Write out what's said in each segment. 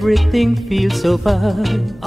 everything feels so fine.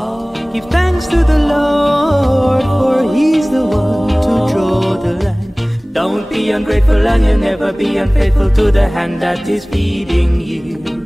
Give thanks to the Lord, for He's the one to draw the line. Don't be ungrateful and you'll never be unfaithful to the hand that is feeding you.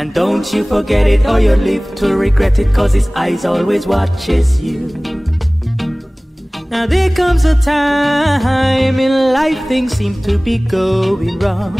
And don't you forget it or you'll live to regret it, cause His eyes always watches you. Now there comes a time in life things seem to be going wrong.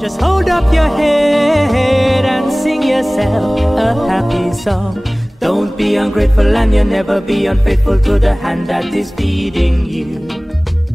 Just hold up your head and sing yourself a happy song. Don't be ungrateful and you'll never be unfaithful to the hand that is feeding you.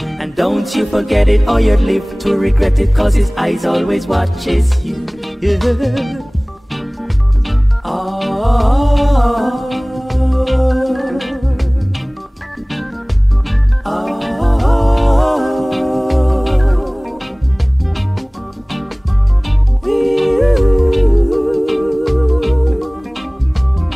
And don't you forget it or you'll live to regret it cause his eyes always watches you. Yeah.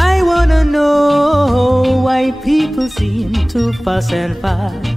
I wanna know why people seem to fuss and fight.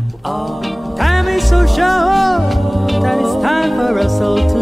Time is so short that it's time for us all to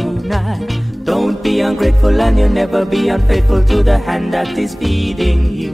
unite. Don't be ungrateful and you'll never be unfaithful to the hand that is feeding you.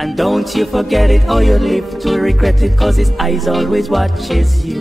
And don't you forget it or you'll live to regret it cause his eyes always watches you.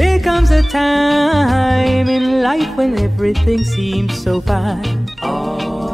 There comes a time in life when everything seems so fine.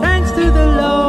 Thanks to the Lord,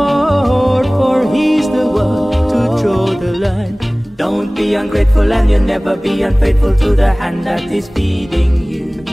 Don't be ungrateful and you'll never be unfaithful to the hand that is feeding you.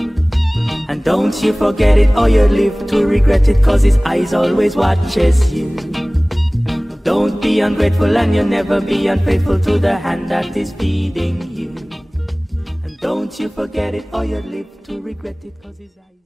And don't you forget it or you'll live to regret it, cause His eyes always watches you. Don't be ungrateful and you'll never be unfaithful to the hand that is feeding you. And don't you forget it or you'll live to regret it, cause His eyes